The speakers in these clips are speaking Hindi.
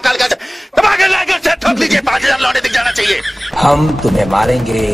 महाकाल का से ठोक लीजिए पाँच हज़ार लौटे दिख जाना चाहिए। हम तुम्हें मारेंगे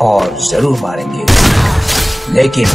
और ज़रूर मारेंगे। लेकिन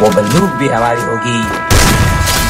वो बंदूक भी हमारी होगी,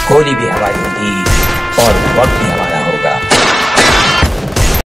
गोली भी हमारी होगी और वक्त